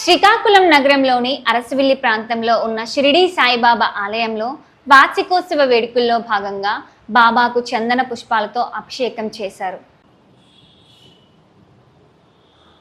శ్రీకాకుళం నగరంలోని అరసవిల్లి ప్రాంతంలో ఉన్న షిరిడీ సాయిబాబా ఆలయంలో వార్షికోత్సవ వేడుకల్లో భాగంగా బాబాకు చందన పుష్పాలతో అభిషేకం చేశారు.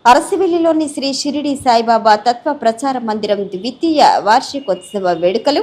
అరసివెల్లిలోని శ్రీ షిరిడి సాయిబాబా తత్వ ప్రచార మందిరం ద్వితీయ వార్షికోత్సవ వేడుకలు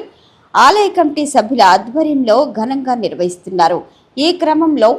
ఆలయ కమిటీ సభ్యుల ఆధ్వర్యంలో ఘనంగా నిర్వహిస్తున్నారు. ఈ క్రమంలో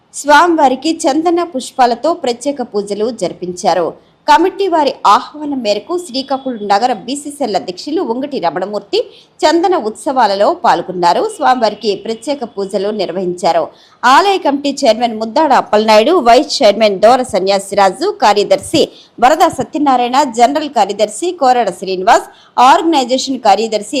స్వామివారికి చందన పుష్పాలతో ప్రత్యేక పూజలు జరిపించారు. కమిటీ వారి ఆహ్వానం మేరకు శ్రీకాకుళం నగర బీసీసీఎల్ అధ్యక్షులు ఉంగటి రమణమూర్తి చందన ఉత్సవాలలో పాల్గొన్నారు. స్వామివారికి ప్రత్యేక పూజలు నిర్వహించారు. ఆలయ committee chairman Muddada Appalanaidu vice chairman Dora Sanyasiraju కార్యదర్శి వరద సత్యనారాయణ జనరల్ కార్యదర్శి కోరడ శ్రీనివాస్ ఆర్గనైజేషన్ కార్యదర్శి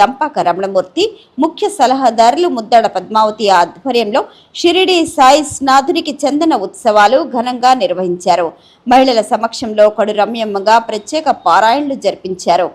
దంపాక రమణమూర్తి ముఖ్య సలహాదారులు ముద్దాడ పద్మావతి ఆధ్వర్యంలో షిరిడి సాయి స్నాథునికి చందన ఉత్సవాలు ఘనంగా నిర్వహించారు. మహిళల సమక్షంలో కడు రమ్యమ్మగా ప్రత్యేక పారాయణలు జరిపించారు.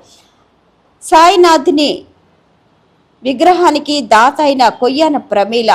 సాయినాథ్ని విగ్రహానికి దాత అయిన కొయ్యాన ప్రమీల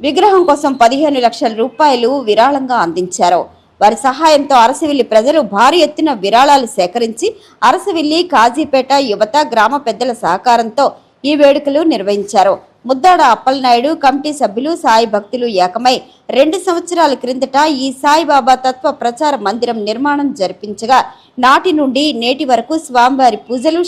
విగ్రహం కోసం పదిహేను లక్షల రూపాయలు విరాళంగా అందించారు. వారి సహాయంతో అరసవిల్లి ప్రజలు భారీ ఎత్తున విరాళాలు సేకరించి అరసవిల్లి కాజీపేట యువత గ్రామ పెద్దల సహకారంతో ఈ వేడుకలు నిర్వహించారు. ముద్దాడ అప్పలనాయుడు కమిటీ సభ్యులు సాయి భక్తులు ఏకమై రెండు సంవత్సరాల క్రిందట ఈ సాయిబాబా తత్వ ప్రచార మందిరం నిర్మాణం జరిపించగా నాటి నుండి నేటి వరకు స్వామివారి పూజలు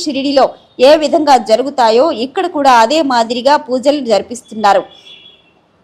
షిరిడిలో ఏ విధంగా జరుగుతాయో ఇక్కడ కూడా అదే మాదిరిగా పూజలు జరిపిస్తున్నారు.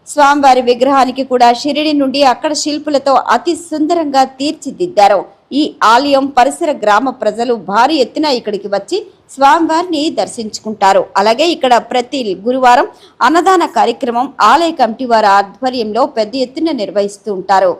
స్వామివారి విగ్రహానికి కూడా షిరిడి నుండి అక్కడ శిల్పులతో అతి సుందరంగా తీర్చిదిద్దారు. ఈ ఆలయం పరిసర గ్రామ ప్రజలు భారీ ఎత్తున ఇక్కడికి వచ్చి స్వామివారిని దర్శించుకుంటారు. అలాగే ఇక్కడ ప్రతి గురువారం అన్నదాన కార్యక్రమం ఆలయ కమిటీ వారి ఆధ్వర్యంలో పెద్ద ఎత్తున నిర్వహిస్తూ ఉంటారు.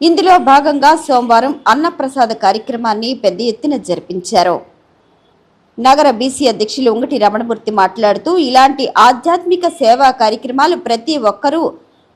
ఇందులో భాగంగా సోమవారం అన్నప్రసాద కార్యక్రమాన్ని పెద్ద ఎత్తున జరిపించారు. నగర బీసీ అధ్యక్షులు ఉంగటి రమణమూర్తి మాట్లాడుతూ ఇలాంటి ఆధ్యాత్మిక సేవా కార్యక్రమాలు ప్రతి ఒక్కరూ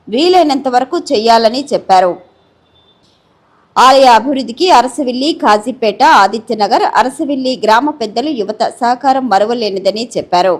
వీలైనంత వరకు చేయాలని చెప్పారు. ఆలయ అభివృద్ధికి అరసవిల్లి కాజీపేట ఆదిత్యనగర్ అరసవిల్లి గ్రామ పెద్దలు యువత సహకారం మరవలేనిదని చెప్పారు.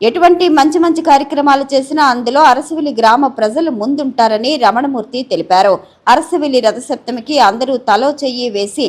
ఎటువంటి మంచి మంచి కార్యక్రమాలు చేసినా అందులో అరసవిల్లి గ్రామ ప్రజలు ముందుంటారని రమణమూర్తి తెలిపారు. అరసవిల్లి రథసప్తమికి అందరూ తలో చెయ్యి వేసి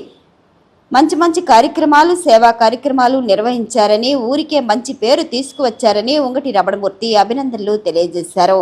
మంచి మంచి కార్యక్రమాలు సేవా కార్యక్రమాలు నిర్వహించారని ఊరికే మంచి పేరు తీసుకువచ్చారని ఉంగటి రమణమూర్తి అభినందనలు తెలియజేశారు.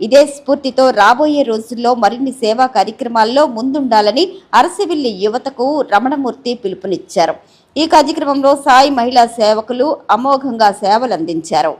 ఇదే స్ఫూర్తితో రాబోయే రోజుల్లో మరిన్ని సేవా కార్యక్రమాల్లో ముందుండాలని అరసివిల్లి యువతకు రమణమూర్తి పిలుపునిచ్చారు. ఈ కార్యక్రమంలో సాయి మహిళా సేవకులు అమోఘంగా సేవలు అందించారు